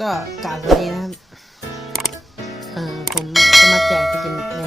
ก็กาวตัวนี้นะครับเอ่อผมจะมาแจกสกินใน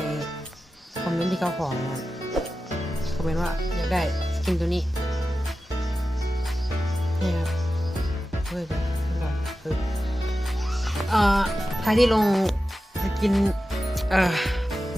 คอมเมนต์ที่เขาขอนะครับคอมเมนต์ว่าอยากได้สกินตัวนี้นี่ครับเฮ้ยก่อนเฮ้ยเอ่อใครที่ลงสกินเอ่อ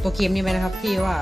ตัวเกมนี้ไปนะครับที่ว่า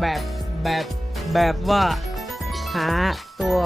แบบแบบแบบว่าหาตัว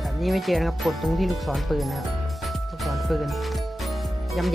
แบบนี้ไม่เจอนะครับกดตรงที่ลูกศรปืนนะครับ ปืน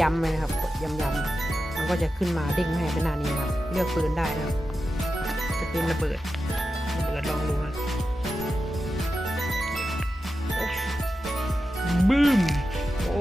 ย้ำๆเลยนะครับกดย้ำๆมันก็จะขึ้นมาเด้งให้เป็นหน้านี้ครับ เลือกปืนได้นะครับ จะเป็นระเบิดระเบิดลองดูนะบึ้มโอ้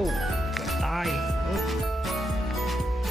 เกือบตายเอ้ย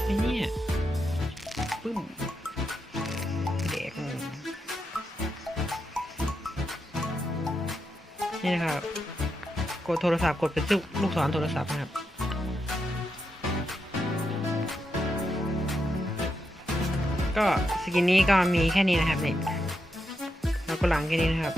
ไอ้เนี่ยบึ้มแดกเลยนี่นะครับ กดโทรศัพท์กดเป็นลูกศรโทรศัพท์นะครับ ก็สกินนี้ก็มีแค่นี้นะครับนี่แล้วก็หลังแค่นี้นะครับ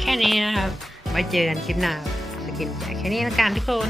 แค่นี้นะครับ ไว้เจอกันคลิปหน้าสกินแจกแค่นี้ละกันทุกคน